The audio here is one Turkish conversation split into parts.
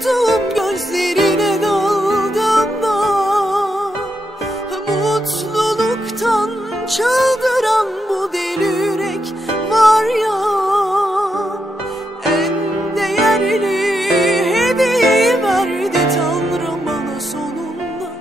tuttum gözlerine daldım da Mutluluktan çıldıran bu deli yürek var ya. En değerli hediyeyi verdi Tanrım bana sonunda.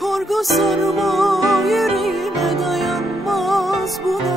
Korku sarma yüreğime dayanmaz buna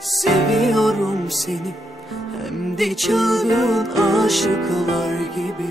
Seviyorum seni hem de çılgın aşıklar gibi.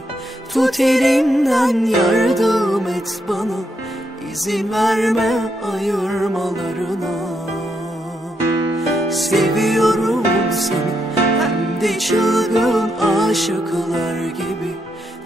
Tut elimden yardım et bana. İzin verme ayırmalarına. Seviyorum seni. Hem de çılgın aşıklar gibi.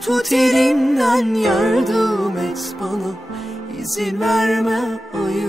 Tut elimden yardım et bana. İzin verme ayırmalarına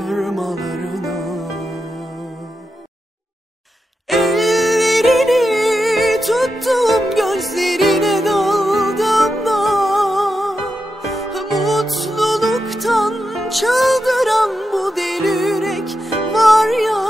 Mutluluktan çıldıran bu deli yürek var ya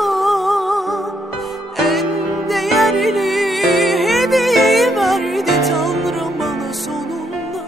En değerli hediyeyi verdi Tanrım bana sonunda.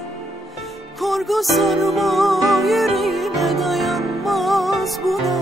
Korku sarma yüreğime dayanmaz buna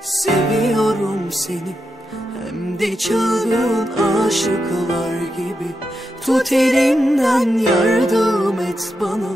Seviyorum seni hem de çılgın aşıklar gibi Tut elimden yardım et bana.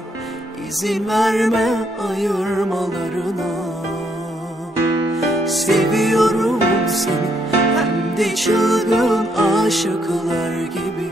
İzin verme ayırmalarına. Seviyorum seni. Hem de çılgın aşıklar gibi.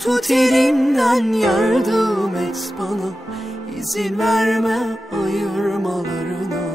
Tut elimden yardım et bana. İzin verme ayırmalarına